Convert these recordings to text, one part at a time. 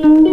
नमस्कार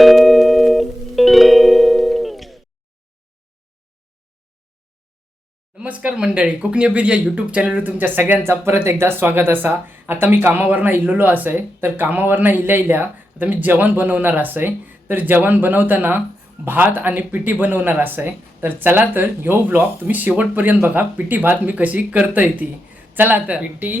मंडळी कोकणी अबीर या यूट्यूब चॅनलवर तुमच्या सगळ्यांचा परत एकदा स्वागत असा. आता मी कामावरनं इलेलो असं आहे तर कामावरनं इल्या इल्या आता मी जेवण बनवणार असं. आहे तर जेवण बनवताना भात आणि पिठी बनवणार असं. आहे तर चला तर ह्यो ब्लॉग तुम्ही शेवटपर्यंत बघा पिठी भात मी कशी करता येते चला तर. पिठी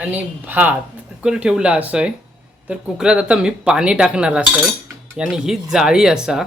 आणि भात. कुकर ठेवला असं आहे तर कुकरात आता मी पाणी टाकणार असं आहे याने ही जाळी असा.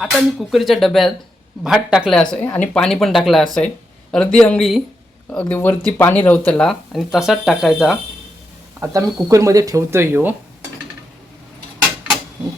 आता मी कुकरच्या डब्यात भात टाकलं असं आहे आणि पाणी पण टाकलं असं आहे अर्धी अंगळी अगदी वरती पाणी रवतला आणि तसाच टाकायचा. आता मी कुकरमध्ये ठेवतो यो.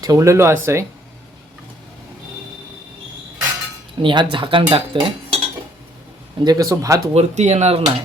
ठेवलेलो असं आहे आणि ह्यात झाकण टाकतोय. म्हणजे कसं भात वरती येणार नाही.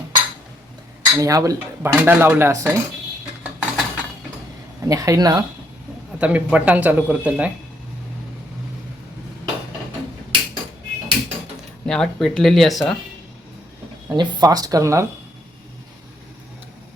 आणि ह्या भांडा लावला असं आहे. आणि हाय ना आता मी बटन चालू करतेलं आहे आणि आग पेटलेली असा. आणि फास्ट करणार.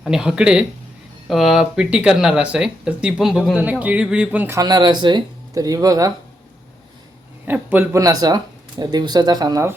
आणि हकडे पिटी करणार असं आहे. तर ती पण बघून. केळी बिळी पण खाणार असं आहे. तर हे बघा. ॲपल पण असा. या दिवसाचा खाणार.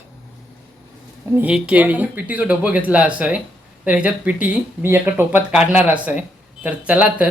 आणि ही केळी. पिटीचा डबो घेतला असं आहे. तर ह्याच्यात पिटी मी एका टोपात काढणार असं आहे. तर चला तर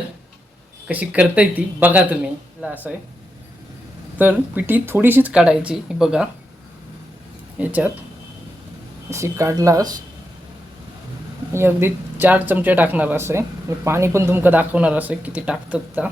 कशी करताय ती बघा तुम्ही. असं आहे. तर पिटी थोडीशीच काढायची ही बघा. याच्यात अशी काढलास. मी अगदी चार चमचे टाकणार असं आहे. पाणी पण तुमका दाखवणार असे किती टाकतात का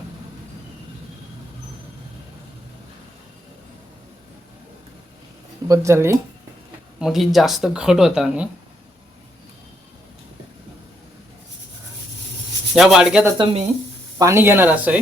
बस झाली. मग ही जास्त घट होता आणि या वाडग्यात आता मी पाणी घेणार असं आहे.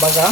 बघा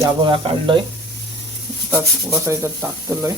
या बघा काढलंय. आता थोडासा इथं टाकतलोय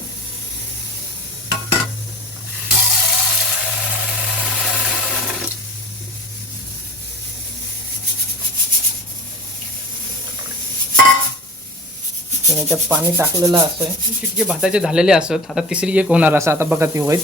आणि याच्यात पाणी टाकलेलं असं चिटके भाताचे झालेले असत. आता तिसरी एक होणार असं. आता बघा ती वाईट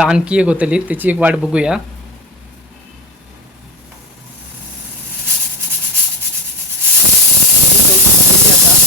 आता आणखी एक होतली त्याची एक वाट बघूया.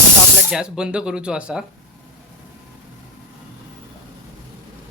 आता आपला गॅस बंद करूचो असा.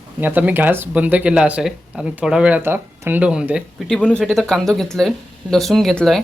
आणि आता मी गॅस बंद केला असं आहे. आणि थोडा वेळ आता थंड होऊन दे. पिठी बनवूसाठी तर कांदो घेतलाय लसूण घेतलाय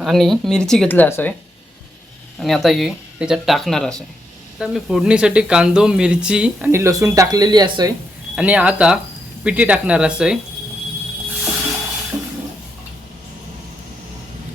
आणि मिरची घेतलं असं आहे. आणि आता हे त्याच्यात टाकणार असं आहे. आता मी फोडणीसाठी कांदो मिरची आणि लसूण टाकलेली असं आहे. आणि आता पिठी टाकणार असं आहे.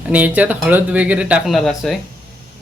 आणि याच्यात हळद वगैरे टाकणार असं आहे.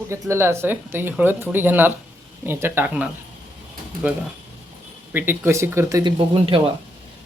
घेतलेलं असं आहे तर ही हळद थोडी घेणार आणि याच्यात टाकणार. बघा पिठी कशी करते ती बघून ठेवा.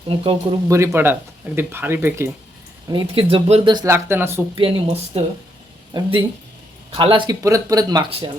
तुमका करू बरी पडात अगदी भारीपैकी. आणि इतकी जबरदस्त लागतं ना सोपी आणि मस्त. अगदी खालास की परत परत मागशाल.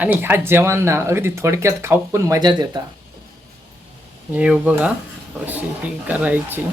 आणि ह्या जेवणांना अगदी थोडक्यात खाऊ पण मजाच येता हे बघा अशी ही करायची.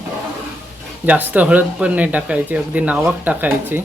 जास्त हळद पण नाही टाकायची अगदी नावाक टाकायची.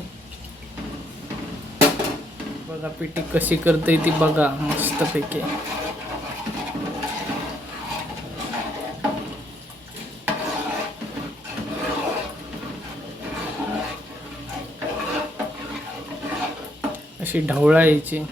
बघा पिठी कशी करते ती बघा मस्तपैकी. अशी ढवळायची.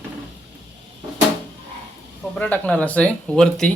खोबरं टाकणार असं आहे वरती.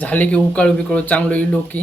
झाले की उकाळू बिकळू चांगलं इलो की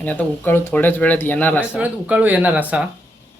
आणि आता उकाळू थोड्याच वेळात येणार असा. वेळात उकाळू येणार असा.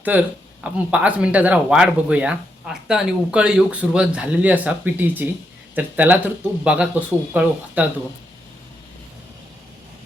तर आपण पाच मिनटं जरा वाट बघूया. आता आणि उकाळू येऊक सुरुवात झालेली असा पिटीची. तर त्याला तर तो बघा कसं उकाळू होता तो.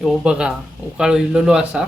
यो बघा उकाळू इलेलो असा.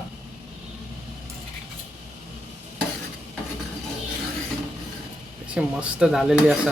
अशी मस्त झालेली असा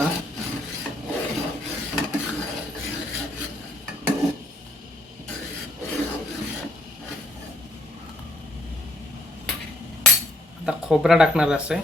आता खोबरा टाकणार असं. आहे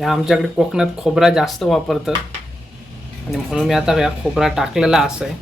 या आमच्याकडे कोकणात खोबरा जास्त वापरतात. आणि म्हणून मी आता या खोबरा टाकलेला असं आहे.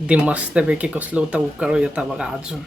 अगदी मस्तपैकी कसलो होता उकाळो येता बघा अजून.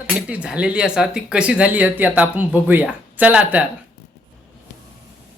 आणि ती झालेली असा ती कशी झाली आहे ती आता आपण बघूया. चला तर.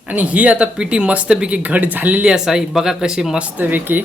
आणि ही आता पिटी मस्तपैकी घट झालेली असा ही बघा कशी मस्तपैकी.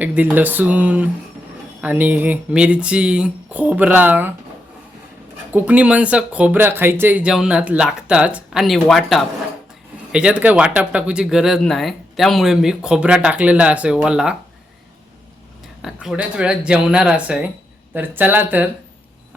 अगदी लसूण आणि मिरची खोबरा. कोकणी माणसं खोबरा खायच्या जेवणात लागतात आणि वाटाप ह्याच्यात काही वाटाप टाकूची गरज नाही. त्यामुळे मी खोबरा टाकलेला असे वाला थोड्याच वेळात जेवणार असं. आहे तर चला तर.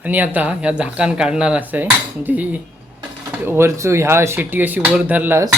आणि आता ह्या झाकण काढणार असं. आहे म्हणजे वरचं ह्या शेटी अशी वर धरलास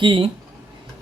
की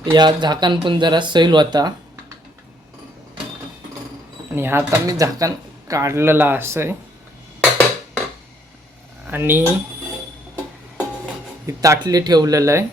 या झाकण पण जरा सैल होता. आणि ह्या आता मी झाकण काढलेला असं. आहे आणि हे ताटली ठेवलेलं आहे.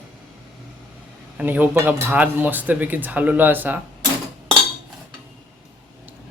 आणि हो बघा भात मस्तपैकी झालेलो असा.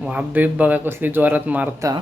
वाप बीप बघा कसली जोरात मारता.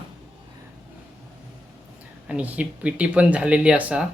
आणि ही पिटी पण झालेली असा.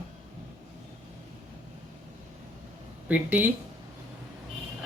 पिटी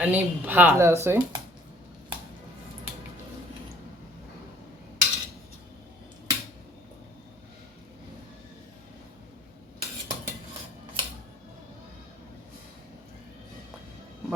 आणि भात. असं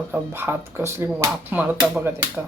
बघा भात कसली वाफ मारता बघा ते का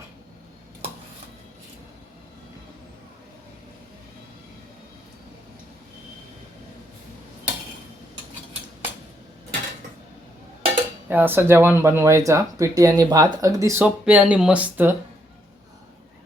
हे असं जेवण बनवायचा पिठी आणि भात अगदी सोपे आणि मस्त.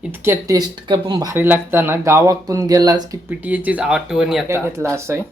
इतक्या टेस्ट का पण भारी लागता ना गावात पण गेलास की पिठीचीच आठवण येता. घेतला असं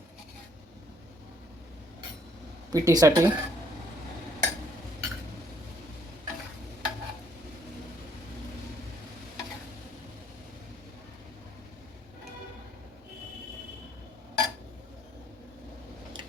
पिठीसाठी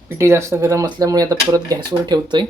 पिठी जास्त गरम असल्यामुळे आता परत गॅसवर ठेवतोय.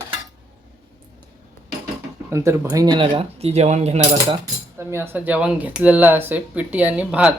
नंतर बहीण येणार का ती जेवण घेणार आता. तर मी असं जेवण घेतलेलं असे पिठी आणि भात.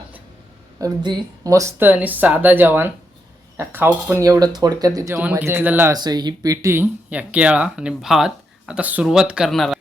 अगदी मस्त आणि साधा जेवण. या खाऊ पण एवढं थोडक्यात जेवण घेतलेलं असं ही पिठी या केळा आणि भात. आता सुरुवात करणार आहे.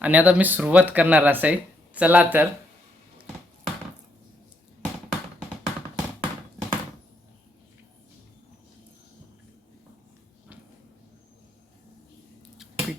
आणि आता मी सुरुवात करणार असे चला तर.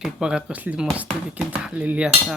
पिठी बघा कसली मस्त देखील झालेली असा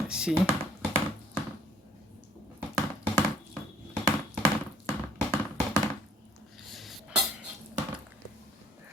अशी.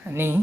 आणि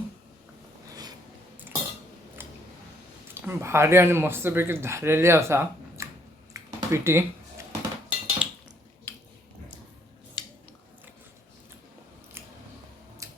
भारी आणि मस्तपैकी झालेली असा पिठी.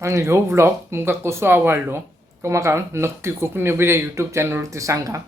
आणि ह्यो ब्लॉग तुमका कसो आवडलो? तो म्हाका नक्की कोकणी बिर्या यूट्यूब चॅनलवरती सांगा.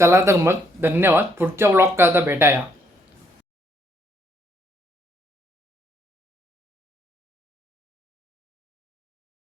चला तर मग धन्यवाद. पुढच्या ब्लॉग करता भेटाया.